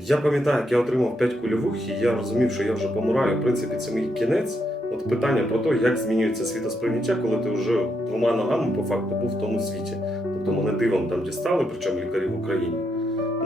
Я пам'ятаю, як я отримав 5 кульових, і я розумів, що я вже помираю. В принципі, це мій кінець. От питання про те, як змінюється світосприйняття, коли ти вже двома ногами по факту був в тому світі. Тобто мене дивом там дістали, причому лікарі в Україні.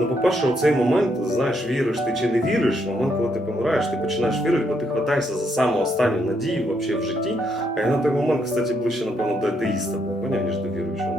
Ну, по-перше, у цей момент, знаєш, віриш ти чи не віриш, момент, коли ти помираєш, ти починаєш вірити, бо ти хватаєшся за саму останню надію вообще в житті. А я на той момент, кстати, ближче, напевно, до атеїста був, ніж до віруючого,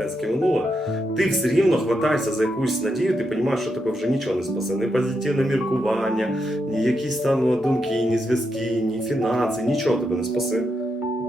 християнське минуле. Ти все рівно хватаєшся за якусь надію, ти розумієш, що тебе вже нічого не спасе. Ні позитивне міркування, ні якісь там думки, ні зв'язки, ні фінанси, нічого тебе не спасе.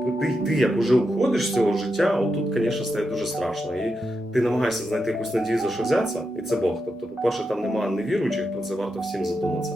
Ти, ти як уже уходиш з цього життя, отут, звісно, стає дуже страшно. І ти намагаєшся знайти якусь надію за що взятися, і це Бог. Тобто, по-перше, там немає невіруючих, про це варто всім задуматися.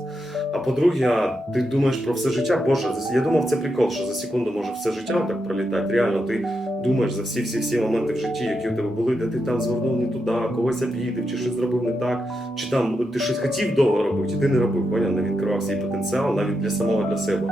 А по-друге, ти думаєш про все життя. Боже, я думав, це прикол, що за секунду може все життя так пролітати. Реально, ти думаєш за всі всі всі моменти в житті, які у тебе були, де ти там звернув не туди, когось обідав, чи щось зробив не так, чи там ти щось хотів довго робити, і ти не робив. Поняв, не відкривав свій потенціал навіть для самого для себе.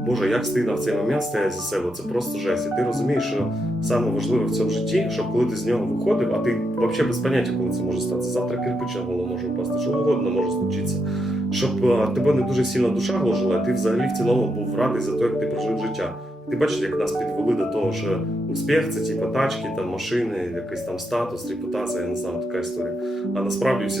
Боже, як стидно в цей момент стояти за себе, це просто жесть. І ти розумієш, що саме важливе в цьому житті, щоб коли ти з нього виходив, а ти взагалі без поняття, коли це може статися. Завтра кирпич на може впасти, що угодно може случитися. Щоб тебе не дуже сильно душа гложила, а ти взагалі в цілому був радий за те, як ти прожив життя. Ти бачиш, як нас підвели до того, що успіх це типу тачки, там машини, якийсь там статус, репутація, я не знаю, така історія. А насправді всі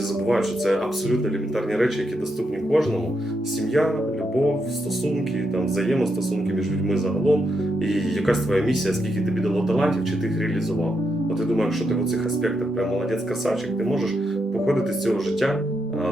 забувають, що це абсолютно елементарні речі, які доступні кожному. Сім'я, любов, стосунки, там взаємостосунки між людьми загалом, і якась твоя місія, скільки тобі дало талантів, чи ти їх реалізував. От я думаю, якщо ти в цих аспектах прям молодець красавчик, ти можеш походити з цього життя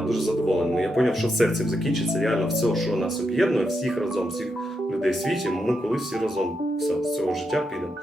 дуже задоволеним. Я зрозумів, що все цим закінчиться реально все, що нас об'єднує, всіх разом, всіх людей в світі, ми колись всі разом все, з цього життя підемо.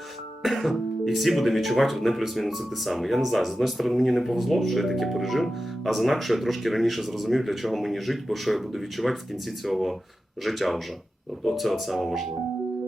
І всі будемо відчувати одне плюс-мінус те саме. Я не знаю, з одної сторони мені не повезло, що я таке пережив, а з інакше я трошки раніше зрозумів, для чого мені жити, бо що я буду відчувати в кінці цього життя вже. От, оце от саме важливе.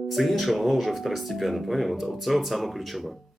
Все інше, воно вже второстепенно, поняв? От- Оце от саме ключове.